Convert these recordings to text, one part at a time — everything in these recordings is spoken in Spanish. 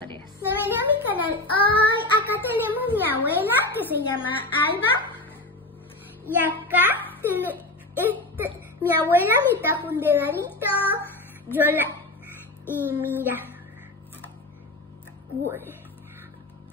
Bienvenido a mi canal. Hoy acá tenemos mi abuela que se llama Alba. Y acá tiene este, mi abuela me trajo un dedadito. Yo la y mira.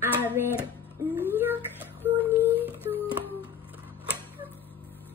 A ver, mira qué bonito.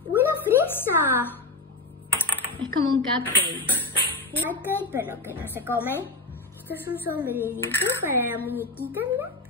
Huele a fresa. Es como un cupcake. Cupcake, pero que no se come. Esto es un sombrerito para la muñequita, mira.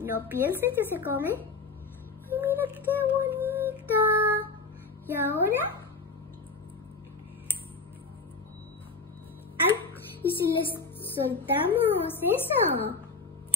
No pienses que se come. Mira qué bonita. Y ahora... Ah, ¿y si les soltamos eso?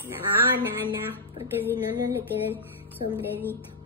No, no, no, porque si no, no le queda el sombrerito.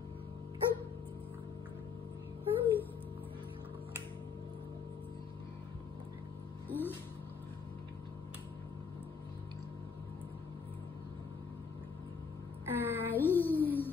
Ahí.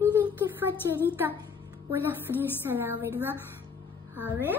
Miren qué facherita. Huele a fresa, la verdad. A ver.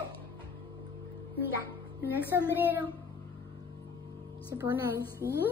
Mira, mira el sombrero. Se pone ahí, ¿sí?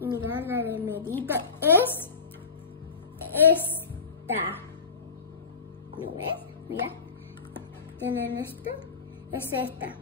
Mira la remerita. Es esta. ¿Lo ves? Mira. ¿Tienen esto? Es esta.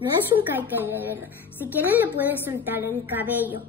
No es un caique de verdad. Si quieren le puedes soltar el cabello.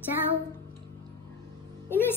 Chao. You know,